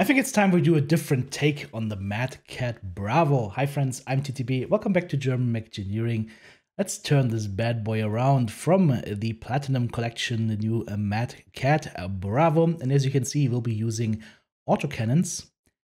I think it's time we do a different take on the Mad Cat Bravo. Hi friends, I'm TTB. Welcome back to German Mechgineering. Let's turn this bad boy around from the Platinum Collection, the new uh, Mad Cat uh, Bravo. And as you can see, we'll be using autocannons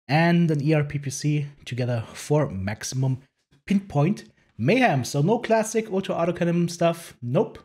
and an ERPPC together for maximum pinpoint mayhem. So no classic auto autocannon stuff. Nope.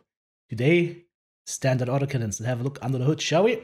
Today, standard autocannons. Let's have a look under the hood, shall we?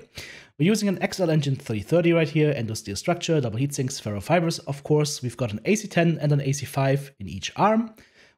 We're using an XL Engine 330 right here, endosteel structure, double heatsinks, ferrofibers, of course. We've got an AC10 and an AC5 in each arm.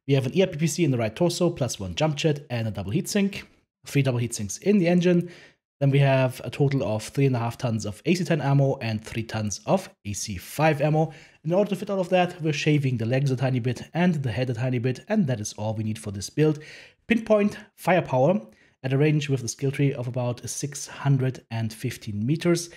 We have an ERPPC in the right torso, plus one jump jet and a double heatsink. Three double heatsinks in the engine. Then we have a total of 3.5 tons of AC10 ammo and 3 tons of AC5 ammo. In order to fit all of that, we're shaving the legs a tiny bit and the head a tiny bit, and that is all we need for this build. Pinpoint firepower at a range with the skill tree of about 615 meters,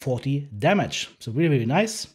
40 damage. So really, really nice.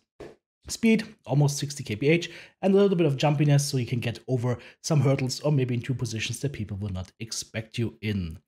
Speed, almost 60 kph, and a little bit of jumpiness so you can get over some hurdles or maybe into positions that people will not expect you in.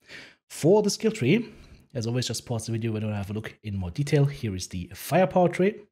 For the skill tree, as always, just pause the video when I have a look in more detail. Here is the firepower tree,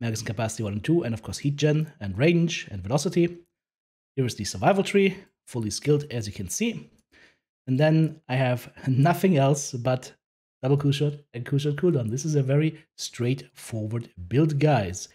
magazine capacity 1 and 2, and of course heat gen and range and velocity. Here is the survival tree, fully skilled as you can see. And then I have nothing else but double cool shot and cool shot cooldown. This is a very straightforward build, guys.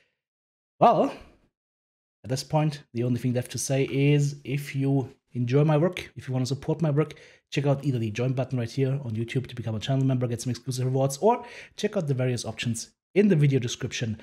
Well, at this point, the only thing left to say is if you enjoy my work, if you want to support my work, check out either the join button right here on YouTube to become a channel member, get some exclusive rewards, or check out the various options in the video description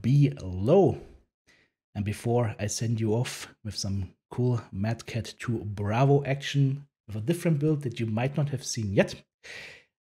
below. And before I send you off with some cool Mad Cat 2 Bravo action with a different build that you might not have seen yet,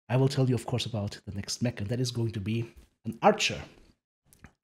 I will tell you, of course, about the next mech, and that is going to be an Archer.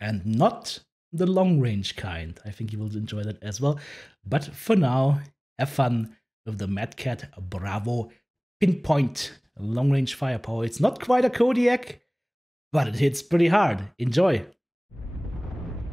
And not the long range kind. I think you will enjoy that as well. But for now, have fun with the Mad Cat Bravo Pinpoint long range firepower. It's not quite a Kodiak, but it hits pretty hard. Enjoy.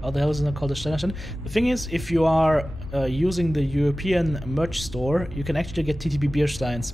How the hell is it called? The thing is, if you are uh, using the European merch store, you can actually get TTB beer steins.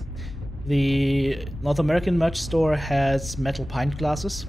The North American merch store has metal pint glasses,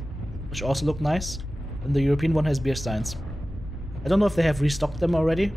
which also look nice, and the European one has beer steins. I don't know if they have restocked them already,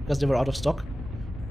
because they were out of stock.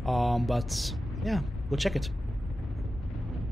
Um, but yeah, go check it.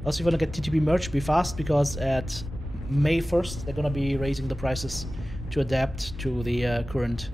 Also, if you want to get TTB merch, be fast because at May 1st, they're going to be raising the prices to adapt to the uh, current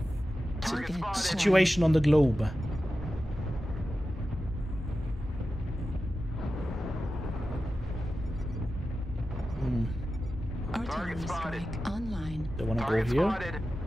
situation on the globe. Hmm. Artillery strike online. Do I want to go here?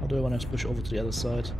Or do I want to push over to the other side?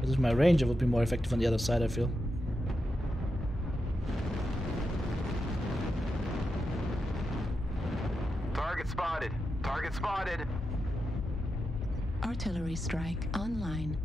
This is my range, I would be more effective on the other side, I feel. Target spotted. Target spotted. Artillery strike online.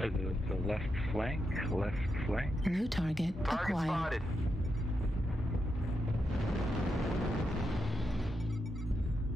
Uh, the, the left flank, left flank. New target, Target acquired. spotted.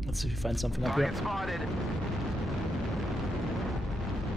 Let's see if we find something up here. Target spotted.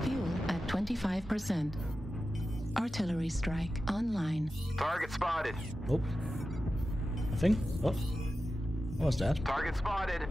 Fuel at 25%. Artillery strike online. Target spotted. Nope. Nothing? Oh. What was that? Target spotted.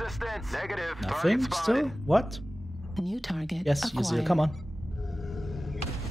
Assistance. Negative. Nothing Target still? spotted. What? New target Yes, acquired. Yuzil, come on.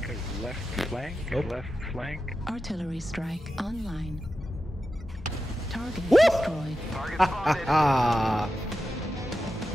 Okay, left flank, Nope. left flank. Artillery strike online. Target Woo! destroyed. Target spotted. Ah!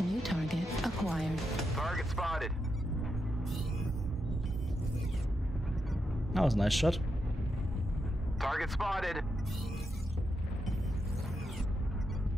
New target acquired. Target spotted. That was a nice shot. Target spotted.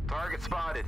Target spotted.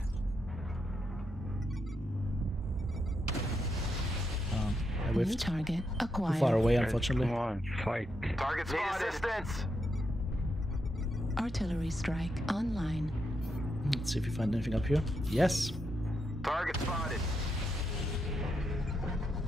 Whiffed. target acquired. Too far away, unfortunately. Come on, fight. Target spotted. Need assistance. Artillery strike online. Let's see if we find anything up here. Yes. Target spotted.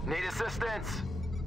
Need assistance.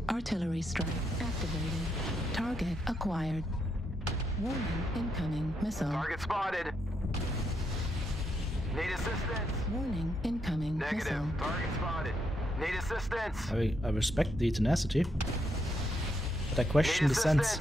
Artillery strike activated. Target acquired. Warning incoming missile. Target spotted. Need assistance. Warning incoming Negative. missile. Target spotted. Need assistance. I, I respect the tenacity. But I question the sense.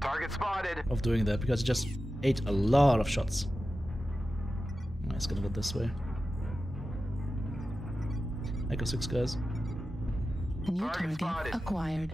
Target spotted. of doing that because it just ate a lot of shots. Oh, it's gonna go this way. Echo 6 guys. New Target target spotted. acquired.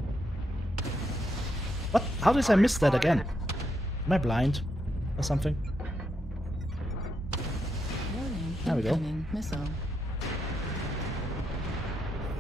What? How did I miss that again? Am I blind? Or something? Warning. There we go. Missile.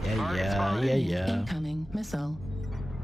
Yeah, Target yeah, yeah, yeah. Incoming missile.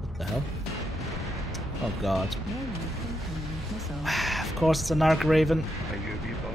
What the hell? Oh god. Warning. Incoming missile. Of course it's an Arc Raven. Are you the boss?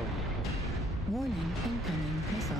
Warning. Incoming missile.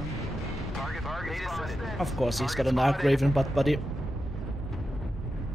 Target, target Need assistance. Of course he's got Target an Arc. Raven butt buddy.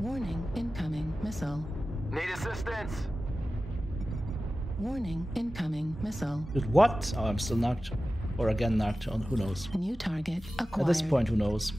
Warning. Incoming missile. Need assistance. Warning. Incoming missile. Dude, what? Oh, I'm still knocked. Or again knocked on who knows. New target acquired. At this point, who knows?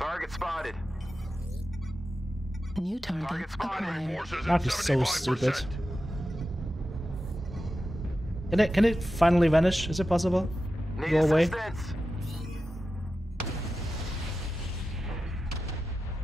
Target spotted. New target, Target spotted. acquired. Narc is so stupid. Can it can it finally vanish? Is it possible? Need Go away. assistance.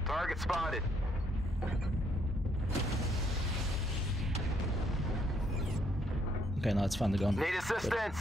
Target spotted. Okay, now it's finally gone. Need assistance. Target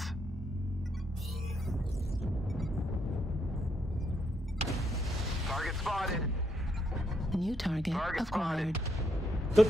spotted. New target, Target acquired. spotted. Dude,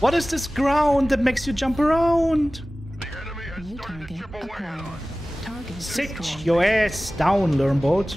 what is this ground that makes you jump around? The enemy has New started to target chip away at acquired. us. Target Sit destroyed. your ass down, Lernboat.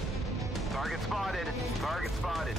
Target spotted. Target spotted.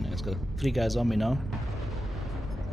Yeah, it's got three guys on me now.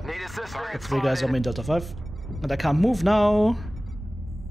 Need assistance. Three guys on me in Delta 5. And I can't move now.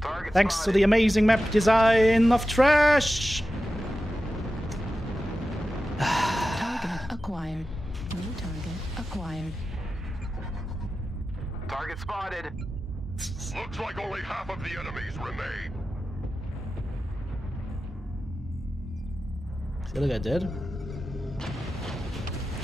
Target Thanks to the amazing map design of Trash. Target acquired. New target acquired. Target spotted. Looks like only half of the enemies remain. Is the other guy dead?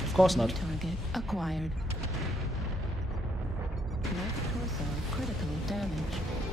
Of course New not. target acquired. Left torso critical damage.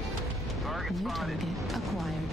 Target New spotted. target acquired.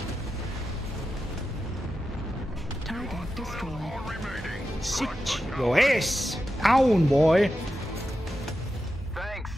Target destroyed. Sit your ass down, boy. Thanks.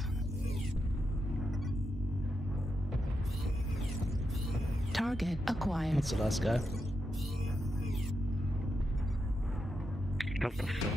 Target acquired. That's the last guy. Delta still.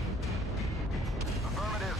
Affirmative.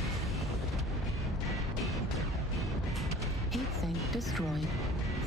Heat sink destroyed.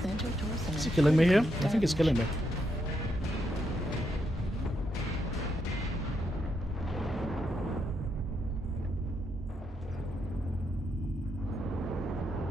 Center. Is he killing me here? I think he's killing me.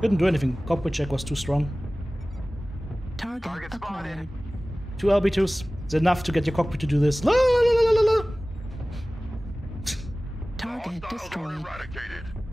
Couldn't do anything. Cockpit check was too strong. Target, Target spotted. acquired. Two LB2s. It's enough to get your cockpit to do this. La, la, la, la, la, la. Target Hostiles are destroyed.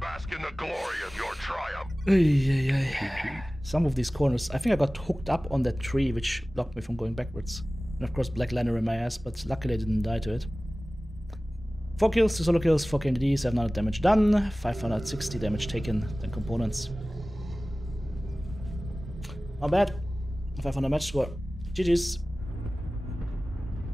Bask in the glory of your triumph. Ay, ay, ay. Some of these corners. I think I got hooked up on that tree, which blocked me from going backwards. And of course, Black Lanner in my ass, but luckily I didn't die to it. 4 kills, 2 solo kills, 4 KMDD, 700 damage done, 560 damage taken, 10 components. Not bad. 500 match score. GG's.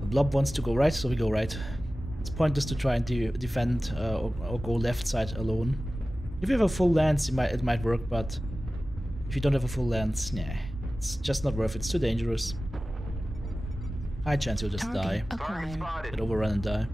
The blob wants to go right, so we go right. It's pointless to try and de defend uh, or, or go left side alone. If you have a full lance, it might, it might work, but if you don't have a full lance, nah, it's just not worth it. It's too dangerous. High chance you'll just Target die. Target acquired. Get overrun and die.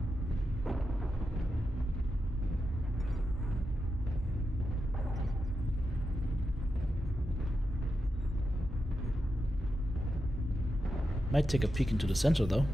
Might take a peek into the center though.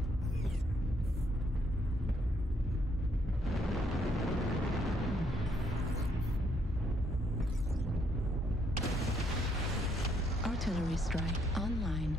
Artillery strike online.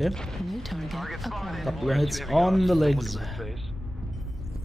Okay. New target, Target Couple of hits on the legs.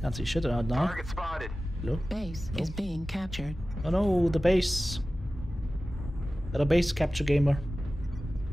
Can't see shit out now. Target spotted. Hello? Base is being captured. Oh no, the base. Got a base capture gamer.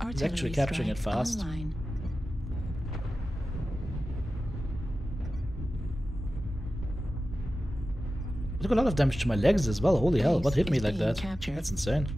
Artillery actually capturing it fast. Online. It took a lot of damage to my legs as well. Holy hell, what hit me like that? captured. That's insane.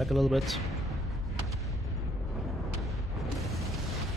Back a little bit.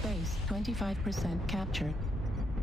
Base 25% captured.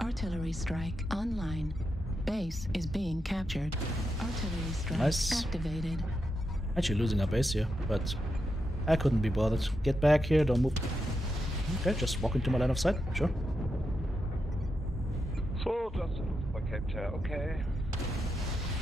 Artillery strike online. Base is being captured. Artillery strike Nice. activated. Actually losing our base here, but I couldn't be bothered. Get back here, don't move. Okay, just walk into my line of sight, sure. So just by capture, okay.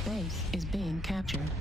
Base is being captured.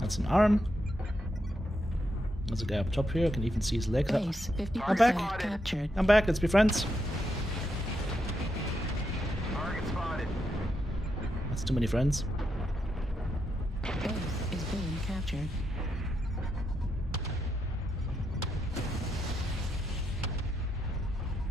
That's an arm. There's a guy up top here, I can even see his legs. Base 50% back. captured. I'm back, let's be friends. Target spotted. That's too many friends. Base is being captured.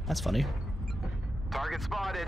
That's funny. Target spotted.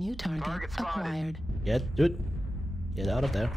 New target, Target spotted. acquired. Get, dude. Get out of there.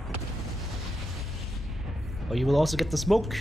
Or you will also get the smoke.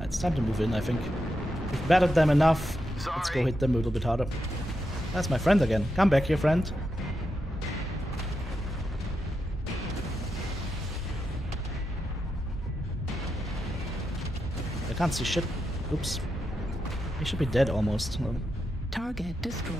It's time to move in, I think. We've battered them enough. Let's go hit them a little bit harder. That's my friend again. Come back here, friend. I can't see shit. Oops. He should be dead almost. Um, Target destroyed.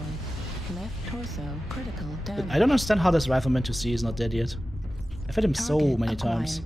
Left torso critical damage. I don't understand how this Rifleman IIC is not dead yet. I've hit him so many acquired. times.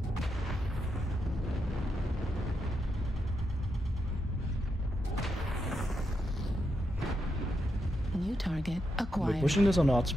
New target Are we acquired. pushing this or not?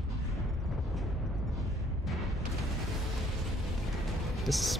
This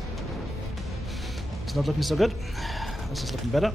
is not looking so good. This is looking better.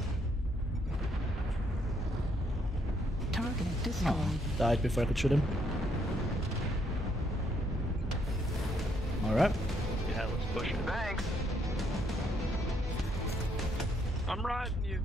Target destroyed. Died before I could shoot him. Alright. Yeah, let's push it. Thanks. I'm riding you.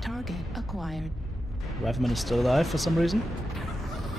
Target acquired. Rifleman is still alive for some reason.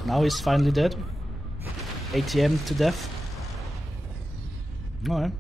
Now he's finally dead. ATM to death. Alright.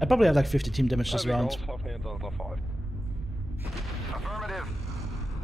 I probably have like 50 team damage this There we round.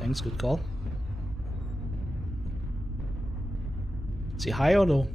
Thanks, good call. Is he high or low?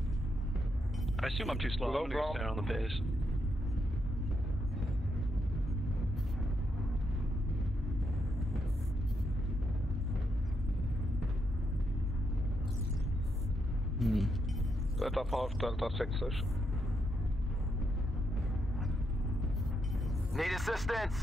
I assume I'm too slow. Low I'm gonna bro. stay on the base. Hmm. Delta 5, Delta 6-ish. Need assistance.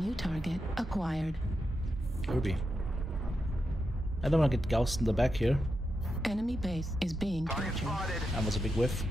New target acquired. Kirby. I don't want to get goused in the back here. Enemy base is being Target captured. spotted. That was a big whiff.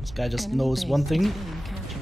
This guy just Enemy knows one thing. being.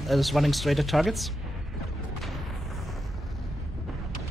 That is running straight at targets.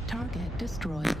Target destroyed.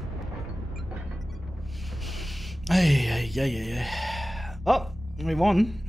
Yeah. ay, ay. Oh, we won.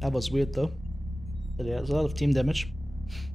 That was weird though. But yeah, there's a lot of team damage.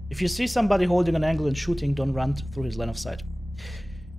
If you see somebody holding an angle and shooting, don't run through his line of sight.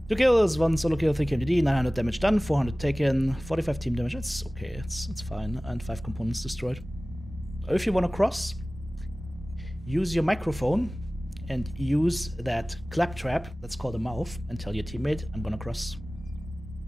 Two kills, one solo kill, three KMDD, 900 damage done, 400 taken, 45 team damage. It's okay, it's it's fine, and five components destroyed. If you want to cross, use your microphone and use that claptrap that's called a mouth and tell your teammate, I'm gonna cross.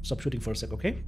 Stop shooting for a sec, okay?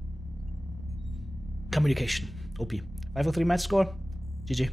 Communication. OP. 503 match score. GG.